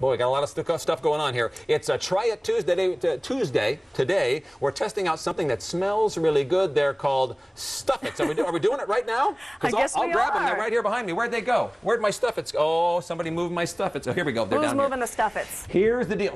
Boy, we got a lot of stuff going on here. It's a Try It Tuesday. Tuesday today. We're testing out something that smells really good. They're called Stuffitts. Are we, do- are we doing it right now? I guess I'll, I'll we grab them. They're right here behind me. Where'd they go? Where'd my Stuffitts? Oh, somebody moved my Stuffitts. Oh, here we go. They're Who's down here. moving the Stuffitts? Here's the deal.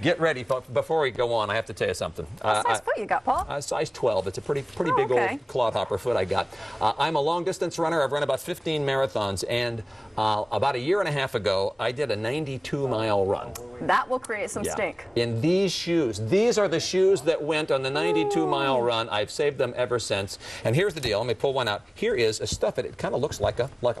Get ready. Before we go on, I have to tell you something. Uh, What size I- foot you got, Paul? uh, size 12. It's a pretty pretty Oh, big okay. old clodhopper foot I got. Uh, I'm a long distance runner. I've run about 15 marathons, and uh, about a year and a half ago, I did a 92 mile run. that will create some Yeah. stink. In these shoes. These are the shoes that went on the 92 mile run. I've saved them ever since. And here's the deal. Let me pull one out. Here is a stuff it. It kind of looks like a like,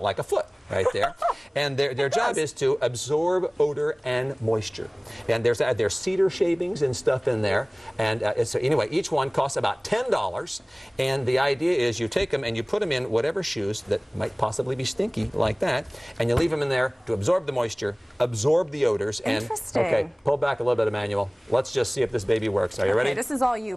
like a foot right there. and their, their job is to absorb odor and moisture. And there's uh, there's cedar shavings and stuff in there. And uh, so anyway, each one costs about $10. And the idea is you take them and you put them in whatever shoes that might possibly be stinky like that, and you leave them in there to absorb the moisture, absorb the odors, and Interesting. okay, pull back a little bit, Emmanuel. Let's just see if this baby works. Are you ready? This is all you,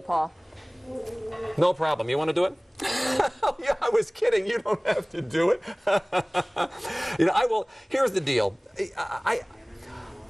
Paul. No problem. You want to do it? I was kidding. You don't have to do it. you know, I will. Here's the deal. I, I,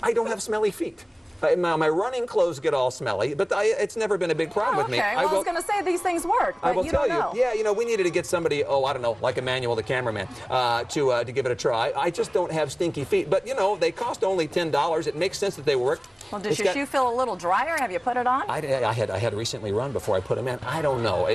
I don't have smelly feet. I, my, my running clothes get all smelly, but I, it's never been a big problem Oh, with me. okay, well, I, will, was going to say these things work, I will you tell you. know. Yeah, you know, we needed to get somebody. Oh, I don't know, like Emmanuel, the cameraman, uh, to uh, to give it a try. I just don't have stinky feet, but you know, they cost only ten dollars. It makes sense that they work. Well, does It's your got- shoe feel a little drier? Have you put it on? I, I had I had recently run before I put them in. I don't know.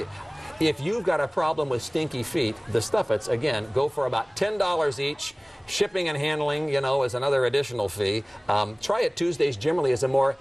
If you've got a problem with stinky feet, the Stuffitts again go for about ten dollars each. Shipping and handling, you know, is another additional fee. Um, try it Tuesdays generally is a more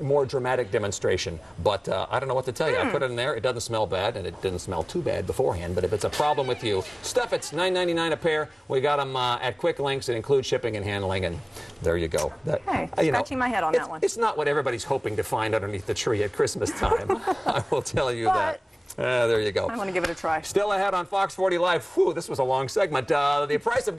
more dramatic demonstration, but uh, I don't know what to tell you. I put it in there. It doesn't smell bad, and it didn't smell too bad beforehand. But if it's a problem with you, Stuffitts $9.99 a pair. We got them uh, at Quick Links. It includes shipping and handling, and there you go. That, Okay, uh, you know, scratching my head on that one. It's not what everybody's hoping to find underneath the tree at Christmas time. I will tell you that. Uh, there you go. I want to give it a try. Still ahead on Fox 40 Live. Whew, this was a long segment. Uh, the price of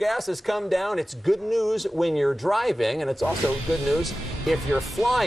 gas has come down. It's good news when you're driving, and it's also good news if you're flying.